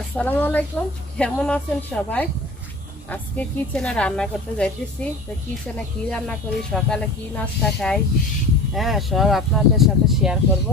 আসসালামু আলাইকুম। কেমন আছেন সবাই? আজকে কিচেনে রান্না করতে যাইতেছি। তো কিচেনে কি রান্না করি, সকালে কি নাস্তা খাই? হ্যাঁ সব আপনাদের সাথে শেয়ার করব।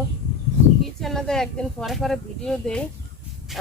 কিচেনে তো একদিন পরে পরে ভিডিও দেই।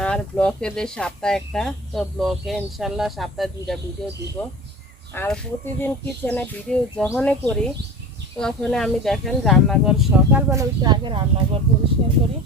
আর ব্লকে দেই সপ্তাহে একটা। তো ব্লকে ইনশাল্লাহ সপ্তাহে দুইটা ভিডিও দিব। আর প্রতিদিন কিচেনে ভিডিও যখনই করি তখন আমি দেখেন রান্নাঘর সকালবেলা উঠে আগে রান্নাঘর পরিষ্কার করি।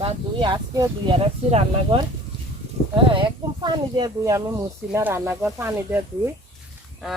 বা দুই আজকেও দুই আর রান্নাঘর। হ্যাঁ একদম পানি দিয়ে ধুই, আমি মুছছি না রান্নাঘর পানি দিয়ে ধুই।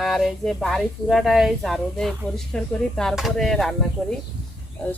আর এই যে বাড়ি পুরাটা এই ঝাড়ু দিয়ে পরিষ্কার করি, তারপরে রান্না করি।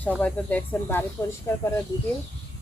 সবাই তো দেখছেন, বাড়ি পরিষ্কার করে দুদিন।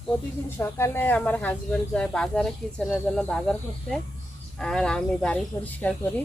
প্রতিদিন সকালে আমার হাজব্যান্ড যায় বাজারে কিচেনের জন্য বাজার করতে, আর আমি বাড়ি পরিষ্কার করি।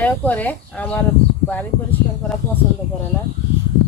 এও করে, আমার বাড়ি পরিষ্কার করা পছন্দ করে না।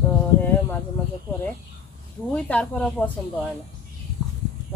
তো মাঝে মাঝে করে। ধুই, তারপরেও পছন্দ হয় না।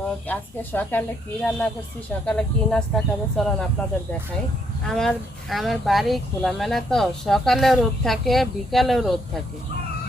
তো আজকে সকালে কি রান্না করছি? সকালে কি নাস্তা খাব? চলুন আপনাদের দেখাই। আমার আমার বাড়ি খোলা মানে তো। সকালেও রোদ থাকে, বিকালেও রোদ থাকে।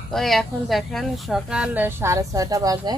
তো এখন দেখেন সকাল সাড়ে ছয়টা বাজে।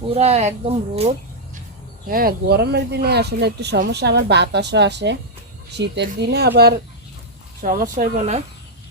পুরা একদম রোদ। হ্যাঁ গরমের দিনে আসলে একটু সমস্যা। আবার বাতাসও আসে। শীতের দিনে আবার সমস্যা হইব না।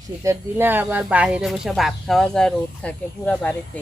শীতের দিনে আবার বাইরে বসে ভাত খাওয়া যায়, রোদ থাকে পুরা বাড়িতে।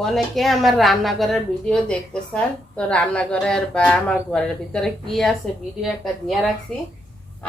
অনেকে আমার রান্নাঘরের ভিডিও দেখতে চান। তো রান্নাঘরের বা আমার ঘরের ভিতরে কি আছে ভিডিও একটা দিয়ে রাখছি।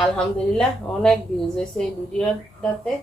আলহামদুলিল্লাহ, অনেক ভিউজ হয়েছে এই ভিডিওটাতে।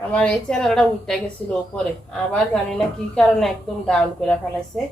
আমার এই চ্যানেলটা উঠতে গেছিল ওপরে। আবার জানি না কি কারণে একদম ডাউন করে ফেলাইছে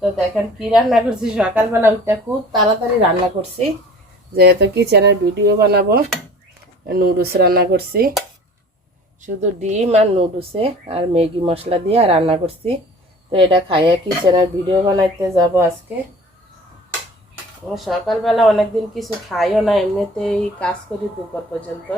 তো দেখেন কি রান্না করছি। সকালবেলা উঠতে খুব তাড়াতাড়ি রান্না করছি। যেহেতু কিচেনের ভিডিও বানাবো নুডলস রান্না করছি। শুধু ডিম আর নুডলসে আর ম্যাগি মশলা দিয়ে রান্না করছি। তো এটা খাইয়া কিচেনের ভিডিও বানাইতে যাব আজকে। সকালবেলা অনেকদিন কিছু খাইও না, এমনিতেই কাজ করি দুপুর পর্যন্ত।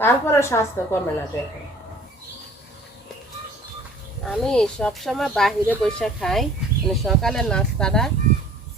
তারপরে স্বাস্থ্য কমে না দেখেন আমি সবসময় বাহিরে বসে খাই মানে সকালে নাস্তাটা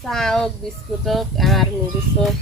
চা হোক বিস্কুট হোক আর নুডলস হোক,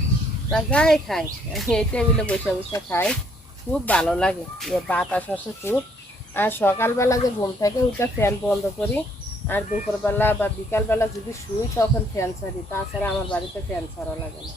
তা যাই খাই। আমি এই টেবিলে বসে বসে খাই, খুব ভালো লাগে। যে বাতাস আসে খুব। আর সকালবেলা যে ঘুম থেকে উঠে ফ্যান বন্ধ করি আর দুপুরবেলা বা বিকালবেলা যদি শুই, তখন ফ্যান ছাড়ি। তাছাড়া আমার বাড়িতে ফ্যান ছাড়া লাগে না।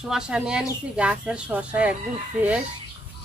শশা নিয়ে আনিছি, গাছের শশা একদম ফ্রেশ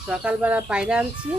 সকালবেলা পায়রা আনছি।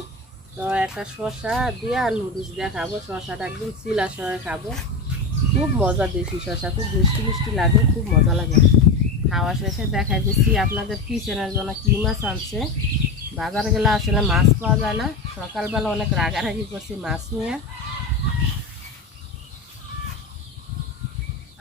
তো একটা শশা দিয়ে আর নুডলস দিয়ে খাব শশাটা একদম চিলা সহে খাব। খুব মজা দেশি শশা খুব মিষ্টি মিষ্টি লাগে, খুব মজা লাগে। খাওয়া শেষে দেখা দিচ্ছি আপনাদের কিচেনের জন্য কী মাছ আনছে। বাজার গেলে আসলে মাছ পাওয়া যায় না। সকালবেলা অনেক রাগারাগি করছি মাছ নিয়ে।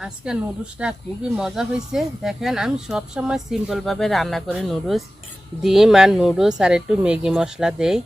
আজকে নুডলসটা খুবই মজা হয়েছে। দেখেন, আমি সব সময় সিম্পলভাবে রান্না করি নুডলস, ডিম আর নুডলস আর একটু ম্যাগি মশলা দেই।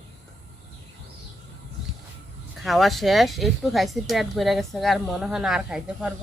খাওয়া শেষ, একটু খাইছি, পেট বেড়ে গেছে আর মনে হয় না আর খাইতে পারব।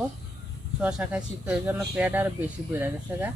শশা খাইছি তো এই জন্য পেট আর বেশি বেড়ে গেছে গা।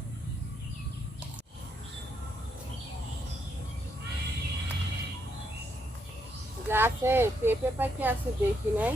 গাছে পেঁপে পাখি আছে দেখি নাই।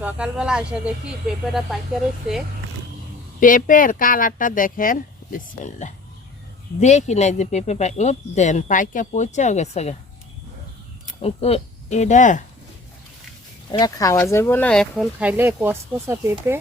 সকালবেলা আসে দেখি পেঁপেটা পাইকে রয়েছে পেঁপের কালারটা দেখেন, বিসমিল্লাহ। দেখি নাই যে পেঁপে পাই ও দেন, পাইকা পচেও গেছে গা। কিন্তু এটা এটা খাওয়া যাবে না, এখন খাইলে কসকসা পেঁপে।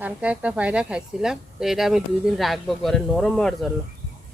হালকা একটা পায়রা খাইছিলাম, তো এটা আমি দুই দিন রাখব ঘরে নরম হওয়ার জন্য।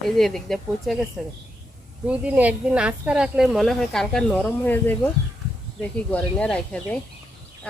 এই যে এদিক দিয়ে পচে গেছে গা। দুই দিন, একদিন আজকে রাখলে মনে হয় কালকে নরম হয়ে যাব দেখি ঘরে নিয়ে রাখা দেয়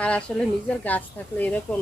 আর আসলে নিজের গাছ থাকলে এরকম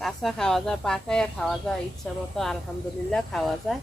কাঁচা খাওয়া যায় পাকাইয়া খাওয়া যায়, ইচ্ছা মতো আলহামদুলিল্লাহ খাওয়া যায়।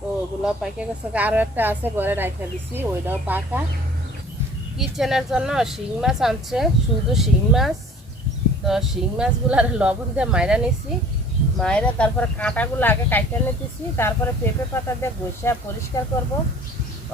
তো ওগুলো পাইকে গেছে। আরও একটা আছে, ঘরে রাখা দিছি, ওইটাও পাকা। কিচেনের জন্য শিং মাছ আনছে, শুধু শিং মাছ। তো শিং মাছগুলার লবণ দিয়ে মাইরা নিছি। মাইরা তারপরে কাঁটাগুলো আগে কাইটে নিতেছি, তারপরে পেঁপে পাতা দিয়ে বসে পরিষ্কার করব।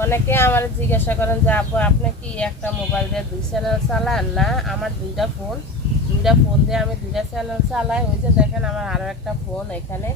অনেকে আমার জিজ্ঞাসা করেন যে, আপু, আপনি কি একটা মোবাইল দিয়ে দুই চ্যানেল চালান? না, আমার দুইটা ফোন দুইটা ফোন দিয়ে আমি দুইটা চ্যানেল চালাই। ওই যে দেখেন, আমার আরও একটা ফোন এখানে।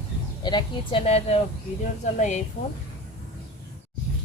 এটা কিচেনের ভিডিওর জন্য এই ফোন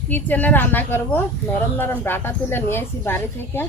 কিচেনে রান্না করব? নরম নরম ডাটা তুলে নিয়ে বাড়ি থেকে।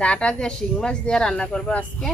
ডাটা দিয়ে শিং মাছ দিয়ে রান্না করব আজকে।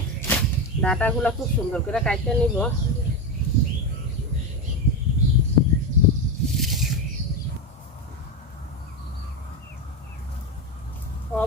ডাটাগুলো খুব সুন্দর করে কাটতে নিব।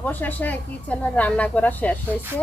অবশেষে কিচেনে রান্না করা শেষ হয়েছে?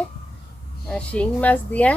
শিং মাছ দিয়ে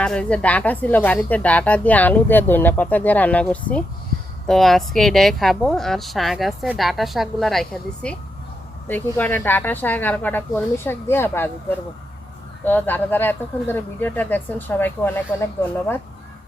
আর ওই যে ডাঁটা ছিল বাড়িতে, ডাঁটা দিয়ে আলু দিয়ে ধনিয়া পাতা দিয়ে রান্না করছি। তো আজকে এটাই খাব। আর শাক আছে, ডাঁটা শাকগুলো রাখা দিছি। দেখি কয়টা ডাঁটা শাক আর কটা কলমি শাক দিয়ে বাজি করব। তো যারা যারা এতক্ষণ ধরে ভিডিওটা দেখছেন, সবাইকে অনেক অনেক ধন্যবাদ।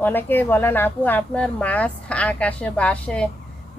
অনেকে বলেন, আপু, আপনার মাছ আকাশে, বাসে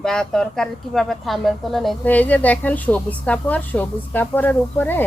বা তরকারি কীভাবে থামেল তোলেন এই তো এই যে দেখেন সবুজ কাপড় সবুজ কাপড়ের উপরে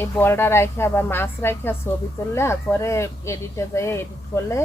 এই বলটা রাখা বা মাছ রাখা ছবি তুললে পরে এডিটে যাই এডিট করলে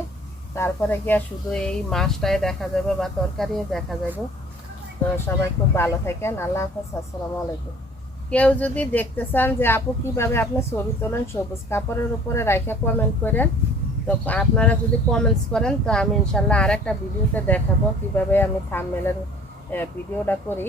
তারপরে গিয়ে শুধু এই মাছটাই দেখা যাবে বা তরকারি দেখা যাবে তো সবাই খুব ভালো থাকেন। আল্লাহ হাফেজ। আসসালামু আলাইকুম। কেউ যদি দেখতে চান যে আপু কীভাবে আপনি ছবি তোলেন, সবুজ কাপড়ের উপরে রাখা কমেন্ট করেন, তো আপনারা যদি কমেন্টস করেন, তো আমি ইনশাল্লাহ আর একটা ভিডিওতে দেখাবো কীভাবে আমি থামমেলের ভিডিওটা করি।